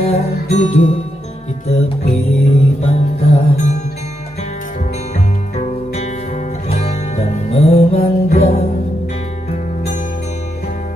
sedang duduk di tepi pantai. Dan memandang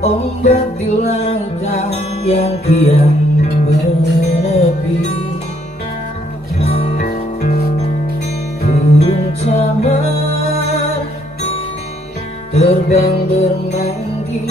ombak di langkah yang kian menepi Burung caman terbang bermain di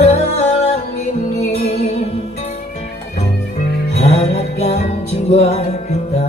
Suara alam ini. Hangatkan jiwa kita.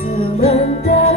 Sementara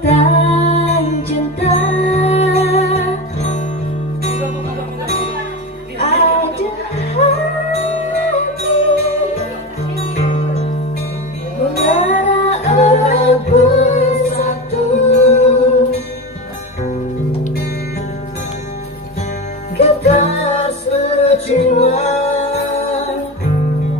tentang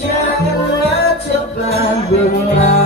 Janganlah cepat berlalu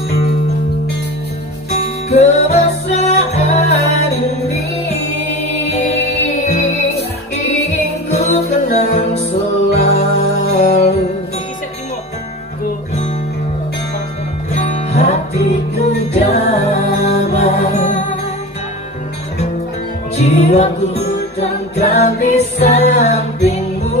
Jiwaku tentram di sampingmu.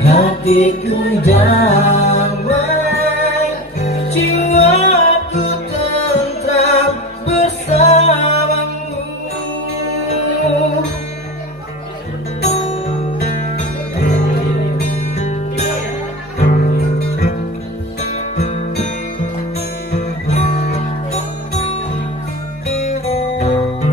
Hatiku damai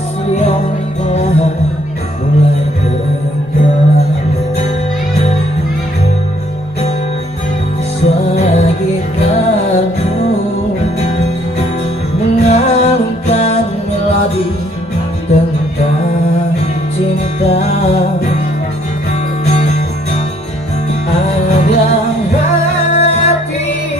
lost beyond the home.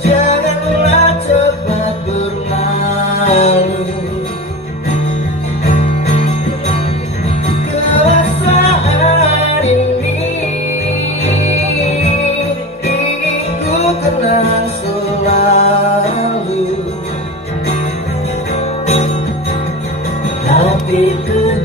Janganlah cepat berlalu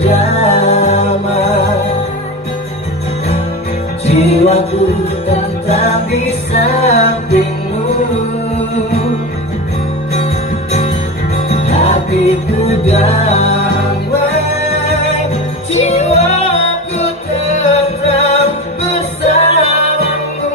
damai Jiwaku tentram di sampingmu. Hatiku damai Jiwaku tentram bersamamu.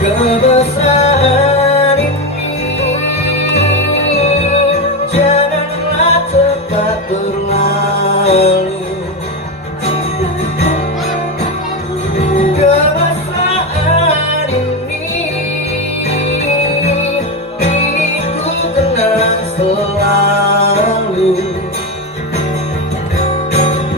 Kemesraan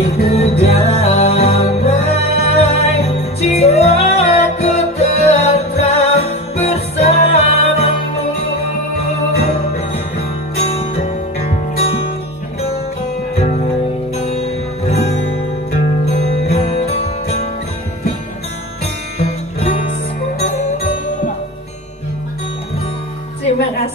could down.